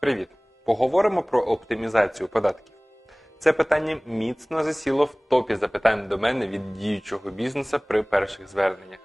Привіт! Поговоримо про оптимізацію податків. Це питання міцно засіло в топі запитань до мене від діючого бізнесу при перших зверненнях.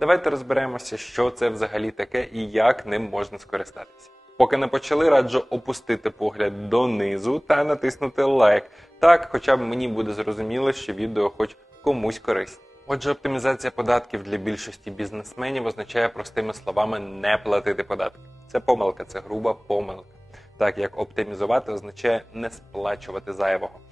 Давайте розберемося, що це взагалі таке і як ним можна скористатися. Поки не почали, раджу опустити погляд донизу та натиснути лайк. Так, хоча б мені буде зрозуміло, що відео хоч комусь корисне. Отже, оптимізація податків для більшості бізнесменів означає простими словами не платити податки. Це помилка, це груба помилка. Так як оптимізувати означає не сплачувати зайвого,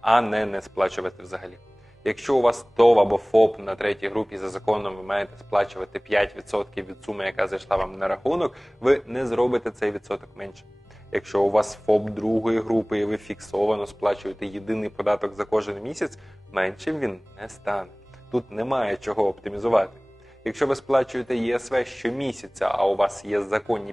а не не сплачувати взагалі. Якщо у вас ТОВ або ФОП на третій групі за законом ви маєте сплачувати 5% від суми, яка зайшла вам на рахунок, ви не зробите цей відсоток менше. Якщо у вас ФОП другої групи і ви фіксовано сплачуєте єдиний податок за кожен місяць, меншим він не стане. Тут немає чого оптимізувати. Якщо ви сплачуєте ЄСВ щомісяця, а у вас є законні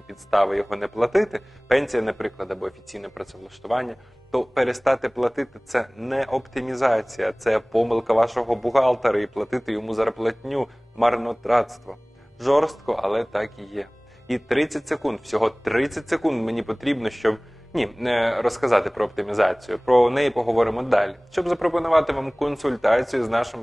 підстави його не платити, пенсія, наприклад, або офіційне працевлаштування, то перестати платити це не оптимізація, це помилка вашого бухгалтера і платити йому зарплатню марнотратство. Жорстко, але так і є. І 30 секунд, всього 30 секунд мені потрібно, щоб ні, не розказати про оптимізацію. Про неї поговоримо далі, щоб запропонувати вам консультацію з нашим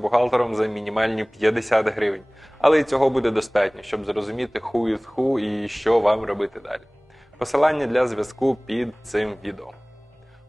бухгалтером за мінімальні 50 гривень. Але і цього буде достатньо, щоб зрозуміти who is who і що вам робити далі. Посилання для зв'язку під цим відео.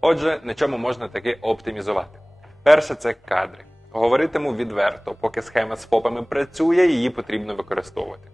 Отже, на чому можна таки оптимізувати? Перше це кадри. Говоритиму відверто, поки схема з ФОПами працює, її потрібно використовувати.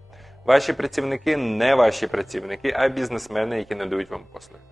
Ваші працівники не ваші працівники, а бізнесмени, які надають вам послуги.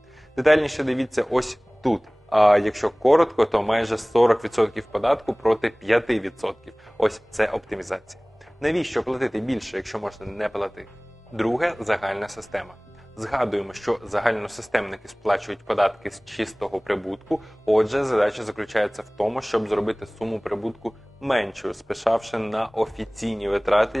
Детальніше дивіться ось тут. А якщо коротко, то майже 40% податку проти 5%. Ось це оптимізація. Навіщо платити більше, якщо можна не платити? Друге загальна система. Згадуємо, що загальносистемники сплачують податки з чистого прибутку. Отже, задача заключається в тому, щоб зробити суму прибутку меншою, спишавши на офіційні витрати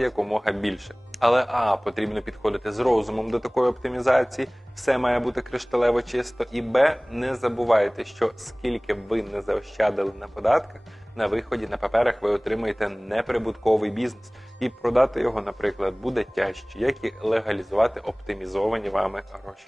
якомога більше. Але а потрібно підходити з розумом до такої оптимізації, все має бути кришталево чисто. І Б, не забувайте, що скільки б ви не заощадили на податках, на виході на паперах ви отримаєте неприбутковий бізнес, і продати його, наприклад, буде тяжче, як і легалізувати оптимізовані вами гроші.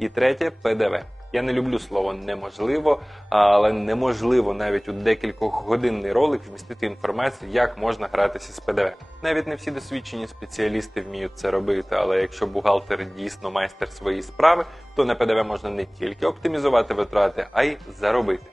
І третє ПДВ. Я не люблю слово неможливо, але неможливо навіть у декількох годинний ролик вмістити інформацію, як можна гратися з ПДВ. Навіть не всі досвідчені спеціалісти вміють це робити, але якщо бухгалтер дійсно майстер своєї справи, то на ПДВ можна не тільки оптимізувати витрати, а й заробити.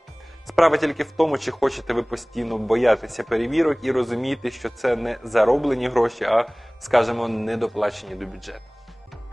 Справа тільки в тому, чи хочете ви постійно боятися перевірок і розуміти, що це не зароблені гроші, а, скажімо, недоплачені до бюджету.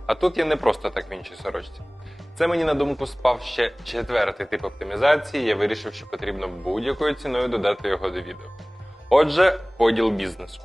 А тут я не просто так в іншій сорочці. Це мені на думку спав ще четвертий тип оптимізації. Я вирішив, що потрібно будь-якою ціною додати його до відео. Отже, поділ бізнесу.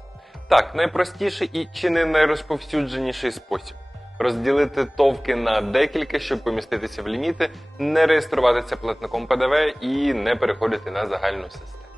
Так, найпростіший і чи не найрозповсюдженіший спосіб. Розділити товки на декілька, щоб поміститися в ліміти, не реєструватися платником ПДВ і не переходити на загальну систему.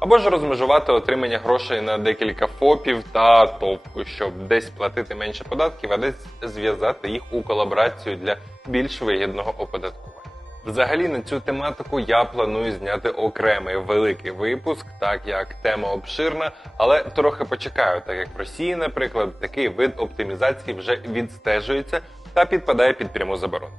Або ж розмежувати отримання грошей на декілька ФОПів та товку, щоб десь платити менше податків, а десь зв'язати їх у колаборацію для більш вигідного оподаткування. Взагалі на цю тематику я планую зняти окремий великий випуск, так як тема обширна, але трохи почекаю, так як в Росії, наприклад, такий вид оптимізації вже відстежується та підпадає під пряму заборону.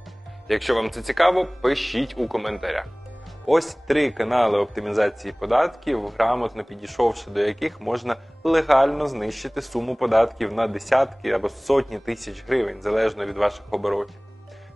Якщо вам це цікаво, пишіть у коментарях. Ось три канали оптимізації податків, грамотно підійшовши до яких можна легально знищити суму податків на десятки або сотні тисяч гривень, залежно від ваших оборотів.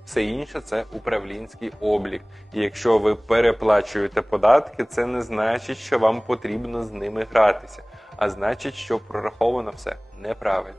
Все інше це управлінський облік. І якщо ви переплачуєте податки, це не значить, що вам потрібно з ними гратися, а значить, що прораховано все неправильно.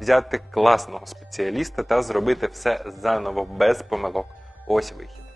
Взяти класного спеціаліста та зробити все заново без помилок. Ось вихід.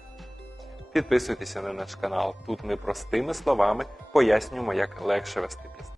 Підписуйтеся на наш канал. Тут ми простими словами пояснюємо, як легше вести бізнес.